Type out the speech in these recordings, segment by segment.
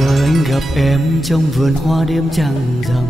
cờ anh gặp em trong vườn hoa đêm trăng rằm.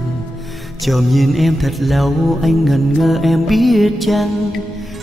Chòm nhìn em thật lâu anh ngần ngơ, em biết chăng?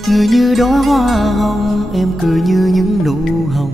Người như đóa hoa hồng, em cười như những nụ hồng.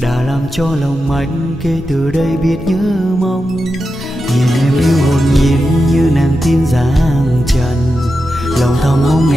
Đã làm cho lòng anh kể từ đây biết nhớ mong. Nhìn em yêu hồn nhiên như nàng tiên dáng trời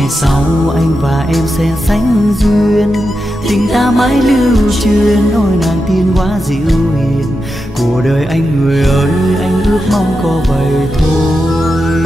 ngày sau anh và em sẽ sánh duyên. Tình ta mãi lưu truyền, ôi nàng tiên quá dịu hiền. Của đời anh, người ơi, anh ước mong có vậy thôi.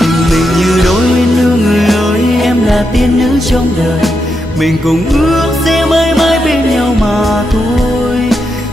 Tình mình như đôi nữ, người ơi, em là tiên nữ trong đời. Mình cùng ước sẽ mãi mãi bên nhau mà thôi.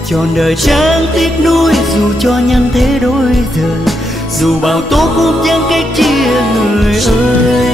Trọn đời chẳng tiếc nuối, dù cho nhân thế đôi rời dù bao tố cũng chẳng cách chia người ơi.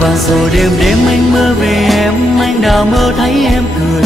Và rồi đêm đêm anh mơ về em, anh đã mơ thấy em cười.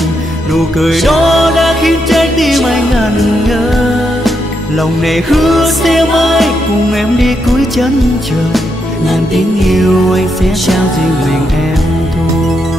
Nụ cười đó đã khiến trái tim anh ngẩn ngơ. Lòng này hứa sẽ mãi cùng em đi cuối chân trời. Ngàn tình yêu anh sẽ trao riêng mình em thôi.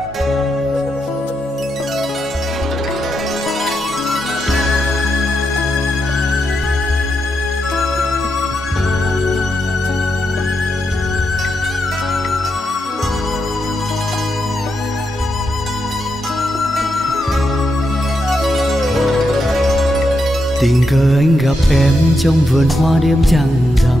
Tình cờ anh gặp em trong vườn hoa đêm trăng rằm.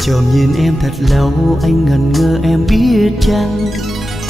Chòm nhìn em thật lâu anh ngần ngơ, em biết chăng?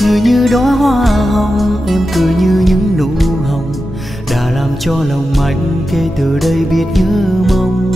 Người như đóa hoa hồng, em cười như những nụ hồng. Đã làm cho lòng anh kể từ đây biết nhớ mong.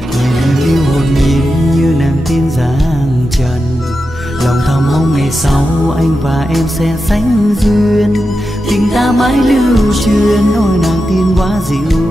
Người yêu hồn nhiên như nàng tiên dáng trần. Lòng thầm mong ngày sau, anh và em sẽ sánh duyên. Tình ta mãi lưu truyền, ôi nàng tiên quá dịu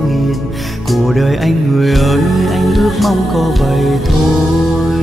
hiền đời anh người ơi, anh ước mong có vậy thôi.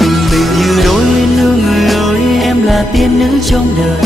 Tình mình như đôi nữ người ơi, em là tiên nữ trong đời.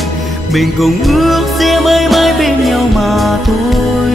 Mình cùng ước sẽ mãi mãi bên nhau mà thôi.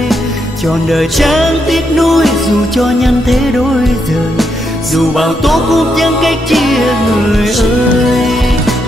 Trọn đời chẳng tiếc nuối, dù cho nhân thế đôi rời. Dù bao tố cũng chẳng cách chia người ơi.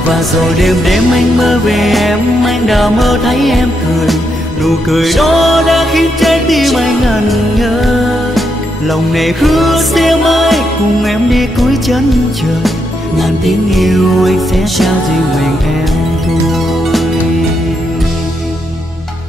Và rồi đêm đêm anh mơ về em, anh đã mơ thấy em cười nụ cười. Đó đã khiến trái tim anh ngẩn ngơ. Lòng này hứa sẽ mãi cùng em đi cuối chân trời. Ngàn tiếng yêu anh sẽ trao riêng mình em thôi.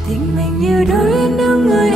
Tình mình như đôi nữ người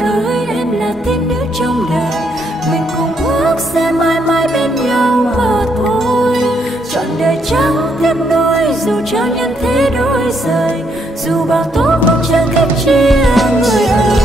chẳng tiếc nuối dù cho nhân thế đôi rời dù bao tố cũng chẳng cách chia người ơi.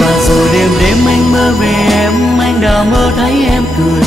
Và rồi đêm đêm anh mơ về em, anh đã mơ thấy em cười.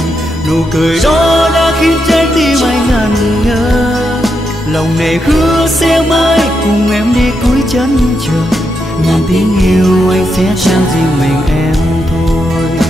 Nụ cười đó đã khiến trái tim anh ngẩn ngơ. Lòng này hứa sẽ mãi cùng em đi cuối chân trời. Ngàn tiếng yêu anh sẽ trao riêng mình em thôi.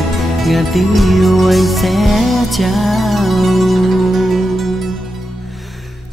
Ngàn tiếng yêu anh sẽ trao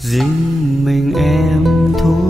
riêng mình em thôi.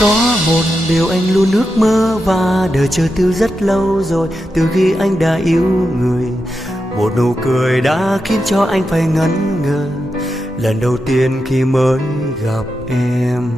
Có một điều anh luôn ước mơ và đợi chờ từ rất lâu rồi. Từ khi anh đã yêu người, Một nụ cười đã khiến cho anh phải ngẩn ngơ. Lần đầu tiên khi mới gặp em,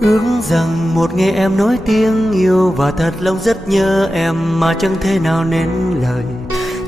Ước rằng một ngày em nói tiếng yêu Và thật lòng rất nhớ em. Mà chẳng thể nào nên lời,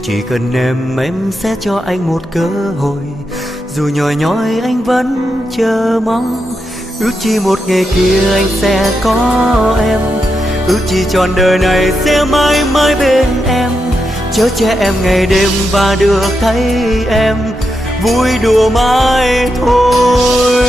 Chỉ cần em em sẽ cho anh một cơ hội. Dù nhòi nhói anh vẫn chờ mong Ước chi một ngày kia anh sẽ có em. Ước chi trọn đời này sẽ mãi mãi bên em. Chớ che em ngày đêm và được thấy em. Vui đùa mãi thôi.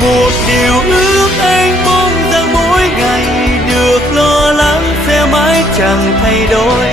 Một điều ước anh mong rằng mỗi ngày Được lo lắng sẽ mãi chẳng thay đổi.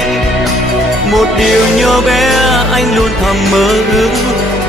Một điều nhỏ bé anh luôn thầm mơ ước.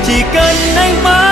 Chỉ cần anh mãi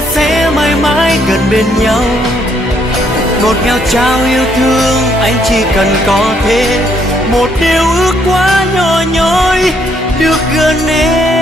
ta sẽ mãi mãi gần bên nhau. Ngọt ngào trao yêu thương, anh chỉ cần có thế. Một điều ước quá nhỏ nhói được gần em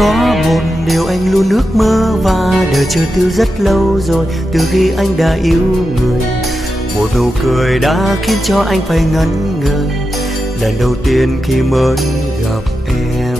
có một điều anh luôn ước mơ và đợi chờ từ rất lâu rồi. Từ khi anh đã yêu người, một nụ cười đã khiến cho anh phải ngẩn ngơ. Lần đầu tiên khi mới gặp em,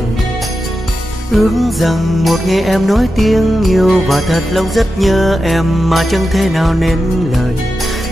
ước rằng một ngày em nói tiếng yêu và thật lòng rất nhớ em mà chẳng thể nào nên lời.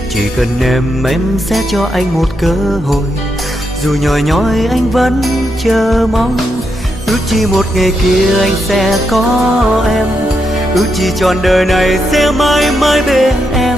Chỉ cần em em sẽ cho anh một cơ hội. Dù nhòi nhói anh vẫn chờ mong ước chi một ngày kia anh sẽ có em. Ước chi trọn đời này sẽ mãi mãi bên em.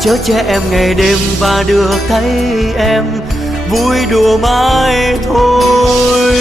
Chở che em ngày đêm và được thấy em. Vui đùa mãi thôi.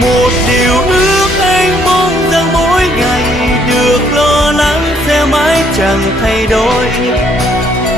Một điều ước anh mong rằng mỗi ngày được lo lắng sẽ mãi chẳng thay đổi.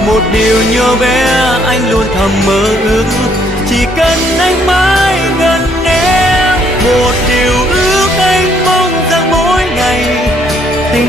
Một điều nhỏ bé, anh luôn thầm mơ ước. Chỉ cần anh mãi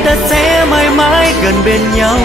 ta sẽ mãi mãi gần bên nhau.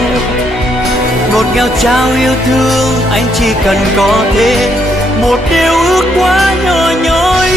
Ngọt ngào trao yêu thương, anh chỉ cần có thế. Một điều ước quá nhỏ nhoi,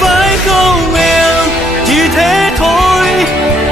phải không em? Chỉ thế thôi,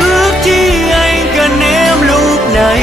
ước chi anh cần em lúc này.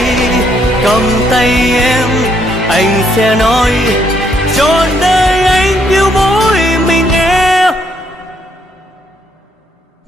Cầm tay em, anh sẽ nói, trọn đời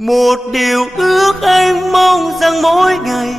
một điều ước anh mong rằng mỗi ngày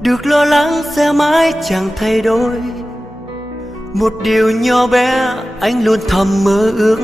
được lo lắng sẽ mãi chẳng thay đổi. Một điều nhỏ bé anh luôn thầm mơ ước,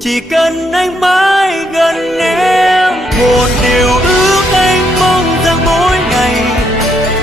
chỉ cần anh mãi gần em. Một điều ước anh mong rằng mỗi ngày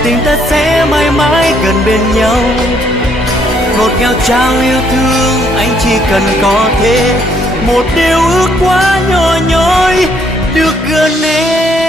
tình ta sẽ mãi mãi gần bên nhau. Ngọt ngào trao yêu thương anh chỉ cần có thế. Một điều ước quá nhỏ nhói được gần em.